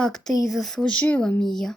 Так ти і заслужила, Мія.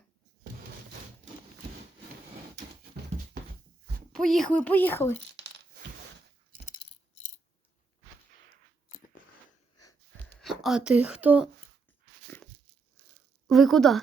Поїхали, поїхали. А ти хто? Ви куди?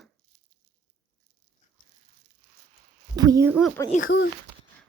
Поїхали, поїхали.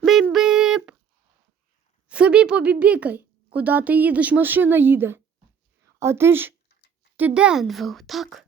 Бип-бип. Собі побібікай. Куди ти їдеш, машина їде. А ти ж ти Денвер, так?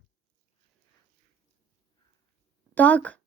Так.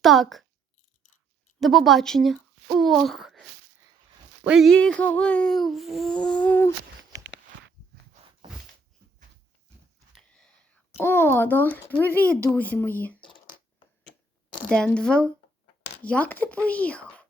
Так. До побачення. Ох. Поїхали. О, да. Привіт, друзі мої. Денвер. Як ти поїхав?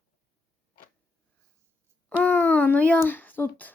А, ну я тут.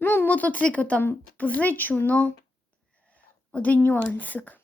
Ну, мотоцикл там позичу, но один нюансик.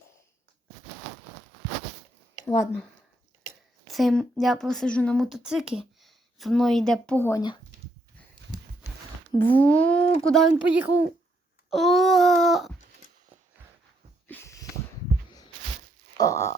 Ладно. Це я посиджу на мотоциклі, за мною йде погоня. Бу, куди він поїхав? О! О,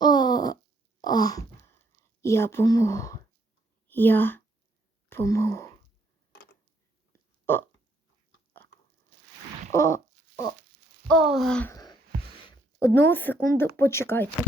о, о. Я помогу. Я помогу. О, о, о, о. Одну секунду почекайте.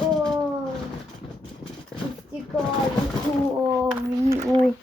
О, стікаю кров'ю.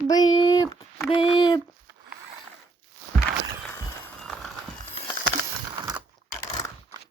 Бип, бип.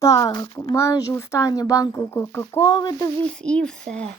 Так, майже останню банку Кока-Коли довіз і все.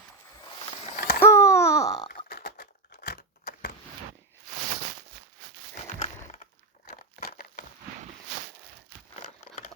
О!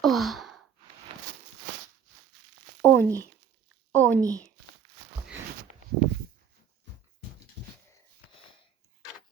О. О, ні. О, ні.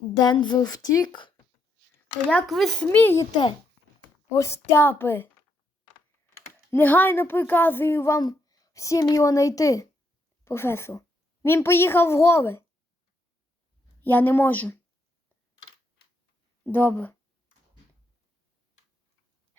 Дензел втік. Та як ви смієте, остяпи? Негайно приказую вам всім його знайти, професор. Він поїхав в гори. Я не можу. Добре.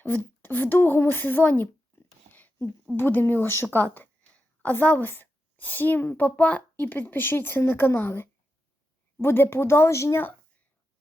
В, в другому сезоні будемо його шукати. А зараз всім папа і підпишіться на канали. Буде продовження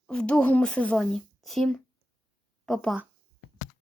в другому сезоні. Всім папа.